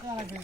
লাগবে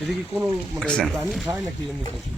এটা কি কোনো মানে প্রাণী খায় নাকি এমনি পশু?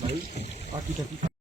ভাই পাখি